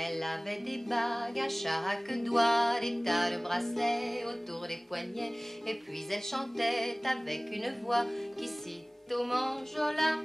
Elle avait des bagues à chaque doigt, des tas de bracelets autour des poignets, et puis elle chantait avec une voix qui cite au manjola.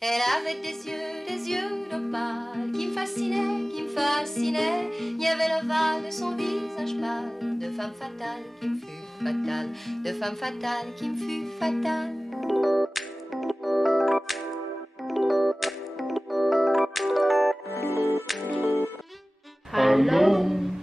Elle avait des yeux, des yeux d'opale qui me fascinaient, qui me fascinaient. Il y avait l'ovale de son visage pâle, de femme fatale qui me fut fatale, de femme fatale qui me fut fatale.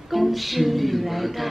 恭喜你来到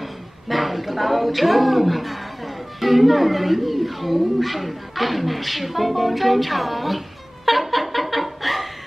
买个包这么麻烦，云南唯一头雾水的爱马仕包包专场。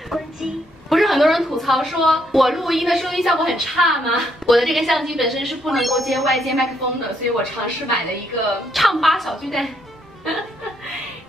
关机。不是很多人吐槽说我录音的收音效果很差吗？我的这个相机本身是不能够接外接麦克风的，所以我尝试买了一个唱吧小巨蛋。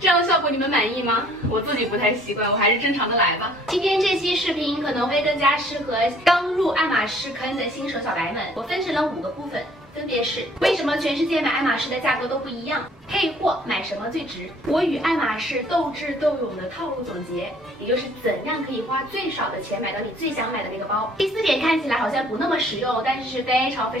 这样的效果你们满意吗？我自己不太习惯，我还是正常的来吧。今天这期视频可能会更加适合刚入爱马仕坑的新手小白们，我分成了五个部分。分别是为什么全世界买爱马仕的价格都不一样？配货买什么最值？我与爱马仕斗智斗勇的套路总结，也就是怎样可以花最少的钱买到你最想买的那个包。第四点看起来好像不那么实用，但是是非常非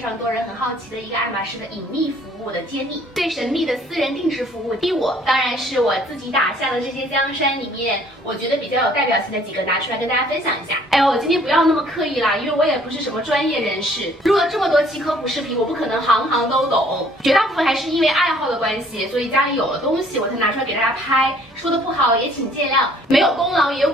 常多人很好奇的一个爱马仕的隐秘服务的揭秘，最神秘的私人定制服务。第五，当然是我自己打下的这些江山里面，我觉得比较有代表性的几个拿出来跟大家分享一下。哎呦，我今天不要那么刻意啦，因为我也不是什么专业人士，录了这么多期科普视频，我不。可能行行都懂，绝大部分还是因为爱好的关系，所以家里有了东西我才拿出来给大家拍。说的不好也请见谅，没有功劳也有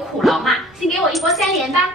苦劳嘛。先给我一波三连吧。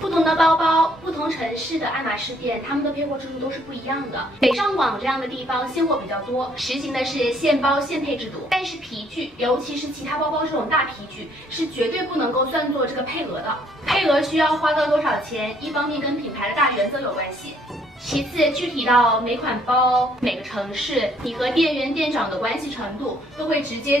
不同的包包，不同城市的爱马仕店，他们的配货制度都是不一样的。北上广这样的地方现货比较多，实行的是现包现配制度。但是皮具，尤其是其他包包这种大皮具，是绝对不能够算作这个配额的。配额需要花到多少钱？一方面跟品牌的大原则有关系。其次，具体到每款包、每个城市，你和店员、店长的关系程度，都会直接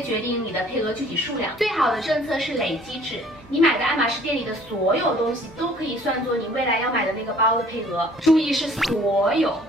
决定你的配额具体数量。最好的政策是累积制，你买的爱马仕店里的所有东西都可以算作你未来要买的那个包的配额。注意是所有，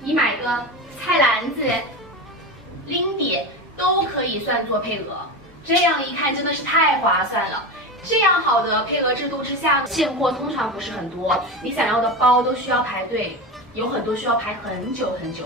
你买个菜篮子、拎碟都可以算作配额。这样一看真的是太划算了。这样好的配额制度之下，现货通常不是很多，你想要的包都需要排队。有很多需要排很久很久。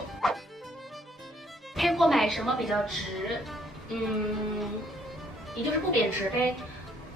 配货买什么比较值？嗯，也就是不贬值呗。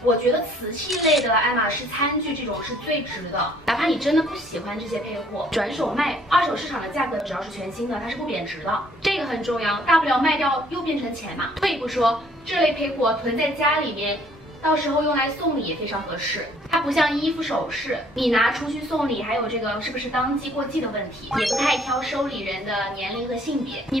我觉得瓷器类的爱马仕餐具这种是最值的，哪怕你真的不喜欢这些配货，转手卖，二手市场的价格只要是全新的，它是不贬值的。这个很重要，大不了卖掉又变成钱嘛。退一步说，这类配货囤在家里面。到时候用来送礼也非常合适，它不像衣服首饰，你拿出去送礼还有这个是不是当季过季的问题，也不太挑收礼人的年龄和性别。你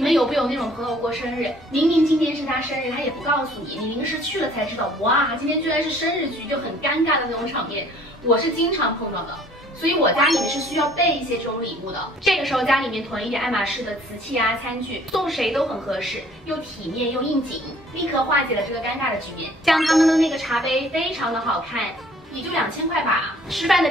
们有没有那种朋友过生日，明明今天是他生日，他也不告诉你，你临时去了才知道，哇，今天居然是生日局，就很尴尬的那种场面，我是经常碰到的。所以我家里面是需要备一些这种礼物的。这个时候家里面囤一点爱马仕的瓷器啊、餐具，送谁都很合适，又体面又应景，立刻化解了这个尴尬的局面。像他们的那个茶杯非常的好看，也就两千块吧。吃饭的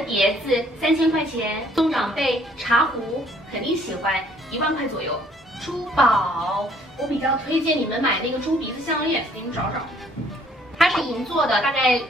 碟子三千块钱，送长辈茶壶肯定喜欢，一万块左右。珠宝我比较推荐你们买那个猪鼻子项链，给你们找找，它是银做的，大概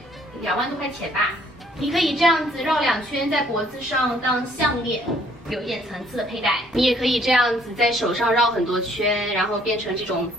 两万多块钱吧。你可以这样子绕两圈在脖子上当项链，有一点层次的佩戴。你也可以这样子在手上绕很多圈，然后变成这种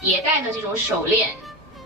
叠戴的这种手链。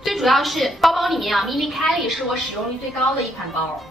最主要是包包里面啊，Mili Kelly 是我使用率最高的一款包。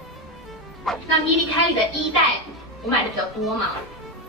那 Mili Kelly 的一代我买的比较多嘛，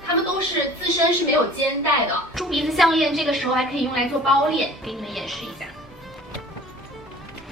它们都是自身是没有肩带的。猪鼻子项链这个时候还可以用来做包链，给你们演示一下。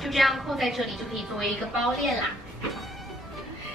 就这样扣在这里，就可以作为一个包链啦。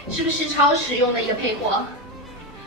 是不是超实用的一个配货？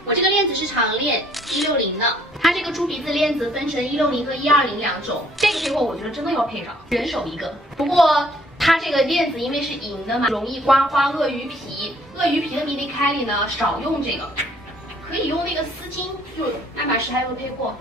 我这个链子是长链一六零的，它这个猪鼻子链子分成一六零和一二零两种。这个配货我觉得真的要配上，人手一个。不过它这个链子因为是银的嘛，容易刮花鳄鱼皮。鳄鱼皮的迷你凯里呢，少用这个，可以用那个丝巾。就爱马仕还有个配货，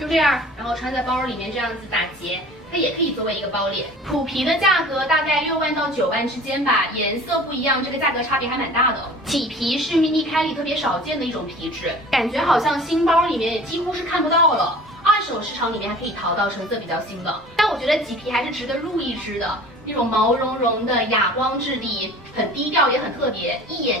就这样，然后穿在包里面这样子打结。它也可以作为一个包链，普皮的价格大概六万到九万之间吧，颜色不一样，这个价格差别还蛮大的。麂皮是 mini Kelly 特别少见的一种皮质，感觉好像新包里面也几乎是看不到了，二手市场里面还可以淘到成色比较新的。但我觉得麂皮还是值得入一只的，那种毛茸茸的哑光质地，很低调也很特别，一眼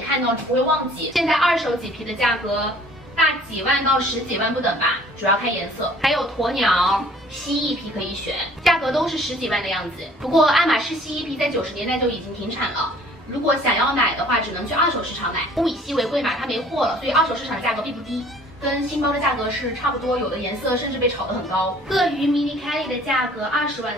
看到不会忘记。现在二手麂皮的价格大几万到十几万不等吧，主要看颜色。还有鸵鸟、蜥蜴皮可以选，价格都是十几万的样子。不过爱马仕蜥蜴皮在九十年代就已经停产了。如果想要买的话，只能去二手市场买。物以稀为贵嘛，它没货了，所以二手市场价格并不低，跟新包的价格是差不多。有的颜色甚至被炒得很高。鳄鱼 mini Kelly 的价格二十万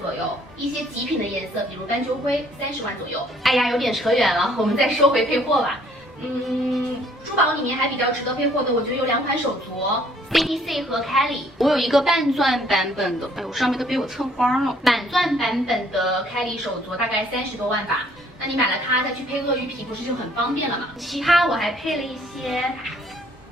左右，一些极品的颜色，比如斑鸠灰，三十万左右。哎呀，有点扯远了，我们再说回配货吧。嗯，珠宝里面还比较值得配货的，我觉得有两款手镯，CDC 和 Kelly。我有一个半钻版本的，哎呦，上面都被我蹭花了。满钻版本的 Kelly 手镯大概三十多万吧。那你买了它再去配鳄鱼皮，不是就很方便了吗？其他我还配了一些，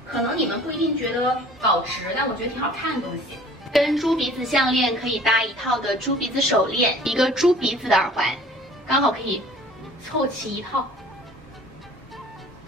可能你们不一定觉得保值，但我觉得挺好看的东西。跟猪鼻子项链可以搭一套的猪鼻子手链，一个猪鼻子的耳环，刚好可以凑齐一套。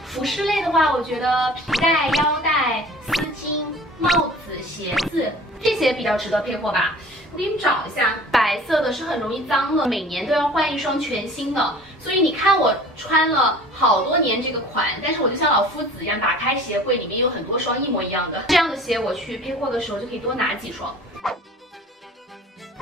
服饰类的话，我觉得皮带、腰带、丝巾、帽子、鞋子这些比较值得配货吧。我给你们找一下，白色的是很容易脏的，每年都要换一双全新的。所以你看我穿了好多年这个款，但是我就像老夫子一样，打开鞋柜里面有很多双一模一样的。这样的鞋我去配货的时候就可以多拿几双。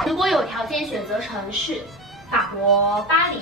如果有条件选择城市，法国巴黎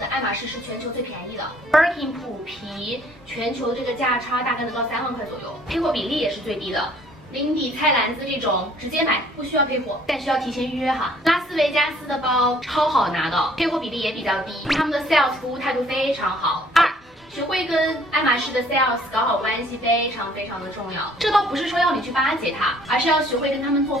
爱马仕是全球最便宜的，Birkin 普皮全球这个价差大概能到三万块左右，配货比例也是最低的。林迪、菜篮子这种直接买，不需要配货，但需要提前预约哈。拉斯维加斯的包超好拿的，配货比例也比较低，他们的 sales 服务态度非常好。二学会跟爱马仕的 sales 搞好关系非常非常的重要。这倒不是说要你去巴结他，而是要学会跟他们做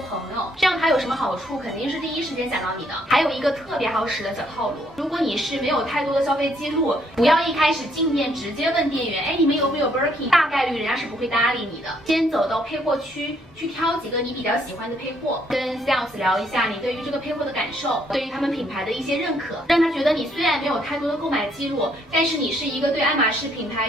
朋友。这样他有什么好处，肯定是第一时间想到你的。还有一个特别好使的小套路，如果你是没有太多的消费记录，不要一开始进店直接问店员，哎，你们有没有 Birkin？大概率人家是不会搭理你的。先走到配货区去挑几个你比较喜欢的配货，跟 sales 聊一下你对于这个配货的感受，对于他们品牌的一些认可，让他觉得你虽然没有太多的购买记录，但是你是一个对爱马马仕品牌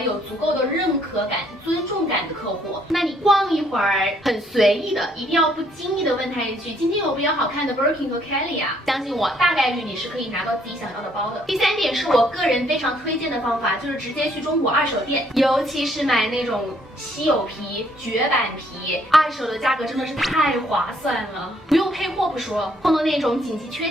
有足够的认可感、尊重感的客户。那你逛一会儿，很随意的，一定要不经意的问他一句：“今天有比较好看的 Birkin 和 Kelly 啊？”相信我，大概率你是可以拿到自己想要的包的。第三点是我个人非常推荐的方法，就是直接去中国二手店，尤其是买那种稀有皮、绝版皮，二手的价格真的是太划算了，不用配货不说，碰到那种紧急缺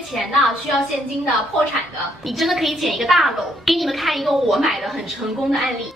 钱的、需要现金的、破产的，你真的可以捡一个大漏。给你们看一个我买的很成成功的案例。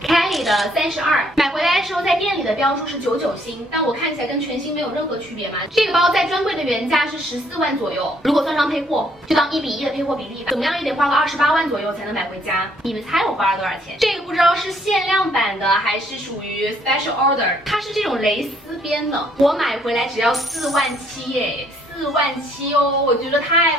Kelly 的三十二，买回来的时候在店里的标注是九九新，但我看起来跟全新没有任何区别嘛。这个包在专柜的原价是十四万左右，如果算上配货，就当一比一的配货比例吧，怎么样也得花个二十八万左右才能买回家。你们猜我花了多少钱？这个不知道是限量版的还是属于 special order，它是这种蕾丝边的，我买回来只要四万七耶。四万七哦，我觉得太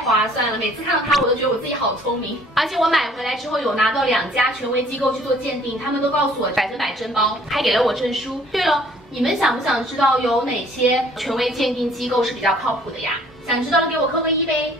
划算了。每次看到它，我都觉得我自己好聪明。而且我买回来之后有拿到两家权威机构去做鉴定，他们都告诉我百分百真包，还给了我证书。对了，你们想不想知道有哪些权威鉴定机构是比较靠谱的呀？想知道的给我扣个一呗。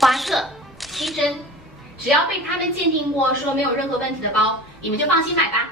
华特、七针，只要被他们鉴定过，说没有任何问题的包，你们就放心买吧。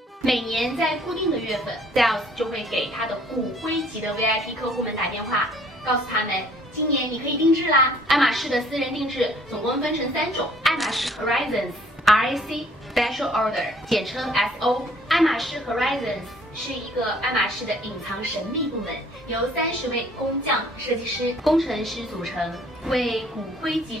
每年在固定的月份，sales 就会给他的骨灰级的 VIP 客户们打电话，告诉他们今年你可以定制啦。爱马仕的私人定制总共分成三种：爱马仕 Horizons、RAC、Special Order，简称 SO。爱马仕 Horizons 是一个爱马仕的隐藏神秘部门，由三十位工匠、设计师、工程师组成，为骨灰级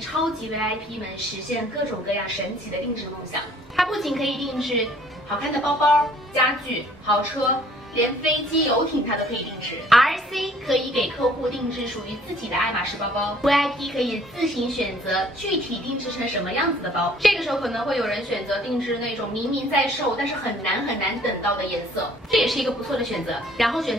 超级 VIP 们实现各种各样神奇的定制梦想。它不仅可以定制。好看的包包、家具、豪车，连飞机、游艇它都可以定制。RC 可以给客户定制属于自己的爱马仕包包，VIP 可以自行选择具体定制成什么样子的包。这个时候可能会有人选择定制那种明明在售，但是很难很难等到的颜色，这也是一个不错的选择。然后选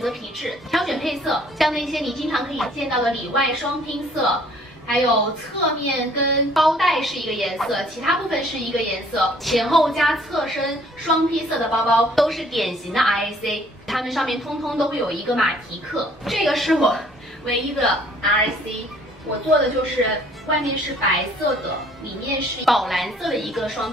择皮质，挑选配色，像那些你经常可以见到的里外双拼色。还有侧面跟包带是一个颜色，其他部分是一个颜色，前后加侧身双拼色的包包都是典型的 RAC，它们上面通通都会有一个马蹄克，这个是我唯一的 RAC，我做的就是外面是白色的，里面是宝蓝色的一个双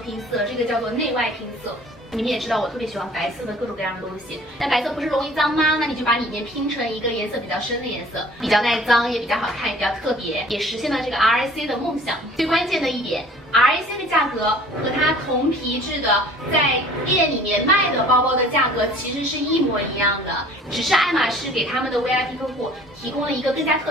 拼色，这个叫做内外拼色。你们也知道我特别喜欢白色的各种各样的东西，但白色不是容易脏吗？那你就把里面拼成一个颜色比较深的颜色，比较耐脏，也比较好看，也比较特别，也实现了这个 R A C 的梦想。最关键的一点 R A C 的价格和它同皮质的在店里面卖的包包的价格其实是一模一样的，只是爱马仕给他们的 V I P 客户提供了一个更加特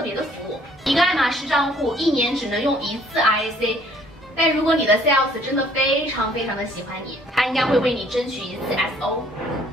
别的服务，一个爱马仕账户一年只能用一次 R A C。但如果你的 sales 真的非常非常的喜欢你，他应该会为你争取一次 SO。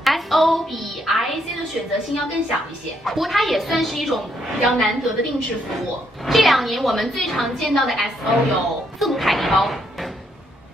SO 比 RAC 的选择性要更小一些，不过它也算是一种比较难得的定制服务。这两年我们最常见到的 SO 有字母凯迪包。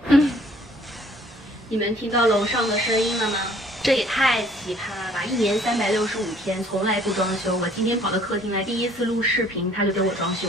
嗯，你们听到楼上的声音了吗？这也太奇葩了吧！一年三百六十五天从来不装修，我今天跑到客厅来，第一次录视频他就给我装修。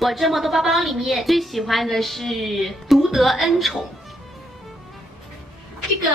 我这么多包包里面最喜欢的是独得恩宠，这个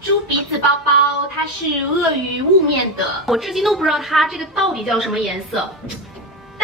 猪鼻子包包，它是鳄鱼雾面的，我至今都不知道它这个到底叫什么颜色，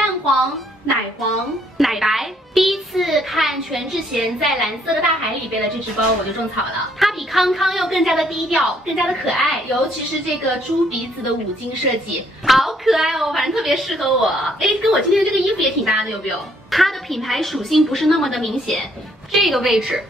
蛋黄、奶黄、奶白。第一次看全智贤在蓝色的大海里背的这只包，我就种草了。它比康康要更加的低调，更加的可爱，尤其是这个猪鼻子的五金设计，好可爱哦，反正特别适合我。哎，跟我今天的这个衣服也挺搭的，有没有？它的品牌属性不是那么的明显，这个位置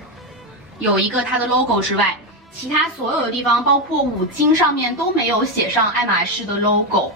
有一个它的 logo 之外，其他所有的地方，包括五金上面都没有写上爱马仕的 logo。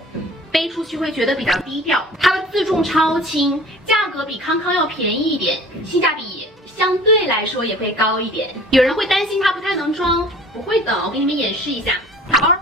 背出去会觉得比较低调，它的自重超轻，价格比康康要便宜一点，性价比相对来说也会高一点。有人会担心它不太能装，不会的，我给你们演示一下：卡包、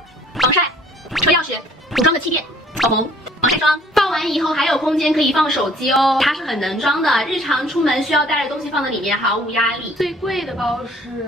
防晒、车钥匙、补装的气垫、口红、防晒霜，放完以后还有空间可以放手机哦，它是很能装的，日常出门需要带着东西放在里面毫无压力。最贵的包是。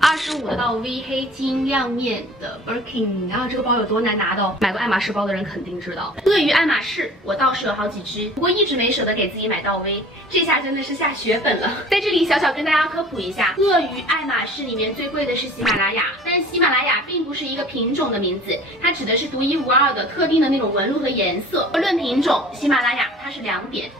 二十五的到 V 黑金亮面的 Birkin，然后这个包有多难拿到？买过爱马仕包的人肯定知道。鳄鱼爱马仕，我倒是有好几只，不过一直没舍得给自己买到 V，这下真的是下血本了。在这里小小跟大家科普一下，鳄鱼爱马仕里面最贵的是喜马拉雅，但喜马拉雅并不是一个品种的名字，它指的是独一无二的特定的那种纹路和颜色。论品种，喜马拉雅它是两点，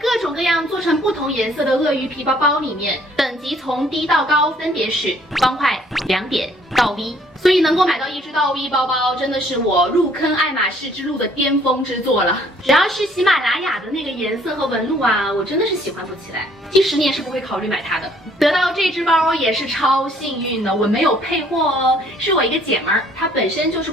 各种各样做成不同颜色的鳄鱼皮包包里面，等级从低到高分别是方块。两点到 V，所以能够买到一只到 V 包包，真的是我入坑爱马仕之路的巅峰之作了。只要是喜马拉雅的那个颜色和纹路啊，我真的是喜欢不起来。第十年是不会考虑买它的。得到这只包也是超幸运的，我没有配货哦，是我一个姐们儿，她本身就是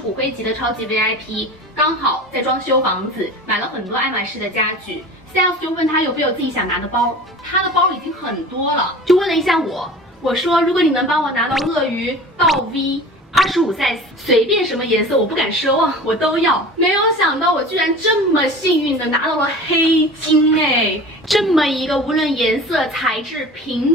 骨灰级的超级 VIP，刚好在装修房子，买了很多爱马仕的家具。sales 就问她有没有自己想拿的包，她的包已经很多了，就问了一下我。我说，如果你能帮我拿到鳄鱼到 V 二十五 size，随便什么颜色，我不敢奢望，我都要。没有想到我居然这么幸运的拿到了黑金哎，这么一个无论颜色、材质、品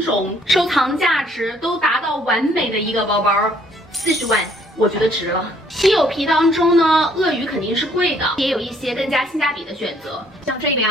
种、收藏价值都达到完美的一个包包，四十万，我觉得值了。稀有皮当中呢，鳄鱼肯定是贵的，也有一些更加性价比的选择，像这个呀，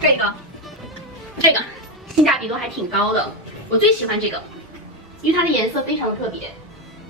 这个，这个，性价比都还挺高的。我最喜欢这个。因为它的颜色非常的特别，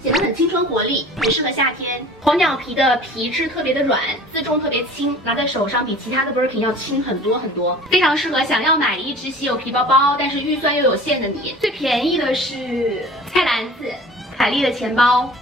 显得很青春活力，很适合夏天。鸵鸟皮的皮质特别的软，自重特别轻，拿在手上比其他的 Birkin 要轻很多很多，非常适合想要买一只稀有皮包包，但是预算又有限的你。最便宜的是菜篮子，凯莉的钱包，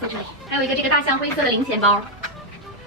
在这里还有一个这个大象灰色的零钱包，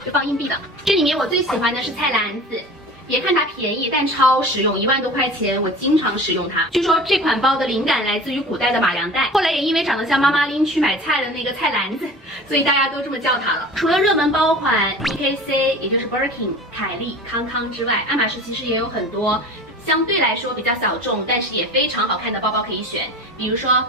就放硬币的。这里面我最喜欢的是菜篮子。别看它便宜，但超实用，一万多块钱，我经常使用它。据说这款包的灵感来自于古代的马良袋，后来也因为长得像妈妈拎去买菜的那个菜篮子，所以大家都这么叫它了。除了热门包款 EKC，也就是 Birkin、凯利、康康之外，爱马仕其实也有很多相对来说比较小众，但是也非常好看的包包可以选。比如说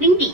Lindy，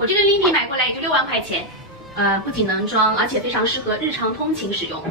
我这个 Lindy 买过来也就六万块钱，呃，不仅能装，而且非常适合日常通勤使用。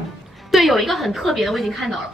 对，有一个很特别的，我已经看到了。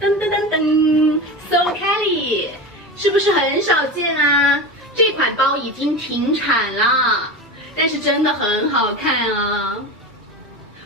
噔噔噔噔，So Kelly，是不是很少见啊？这款包已经停产了，但是真的很好看啊！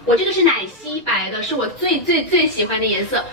我这个是奶昔白的，是我最最最喜欢的颜色。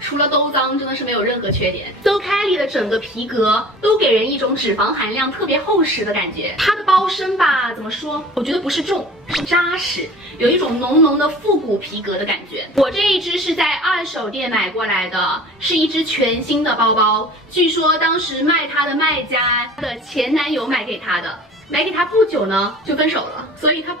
除了都脏，真的是没有任何缺点。So Kelly 的整个皮革都给人一种脂肪含量特别厚实的感觉。它的包身吧，怎么说？我觉得不是重，是扎实，有一种浓浓的复古皮革的感觉。我这一只是在二手店买过来的，是一只全新的包包。据说当时卖它的卖家的前男友买给她的。买给他不久呢，就分手了，所以他不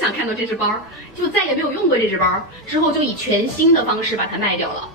想看到这只包，就再也没有用过这只包。之后就以全新的方式把它卖掉了。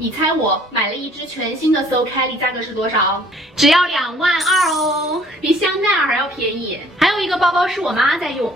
你猜我买了一只全新的 So Kelly，价格是多少？只要两万二哦，比香奈儿还要便宜。还有一个包包是我妈在用。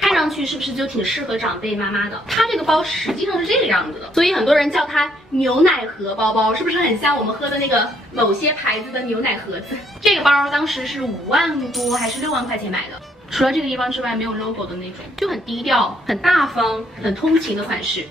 看上去是不是就挺适合长辈妈妈的？它这个包实际上是这个样子的，所以很多人叫它牛奶盒包包，是不是很像我们喝的那个某些牌子的牛奶盒子？这个包当时是五万多还是六万块钱买的？除了这个地方之外，没有 logo 的那种，就很低调、很大方、很通勤的款式，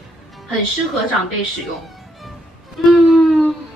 很适合长辈使用。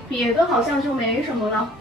别的好像就没什么了，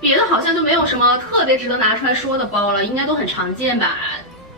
别的好像就没有什么特别值得拿出来说的包了，应该都很常见吧。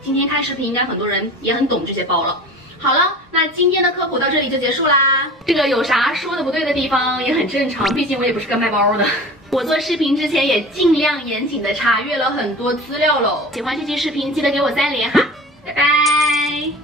今天看视频，应该很多人也很懂这些包了。好了，那今天的科普到这里就结束啦。这个有啥说的不对的地方也很正常，毕竟我也不是个卖包的。我做视频之前也尽量严谨的查阅了很多资料喽。喜欢这期视频，记得给我三连哈，拜拜。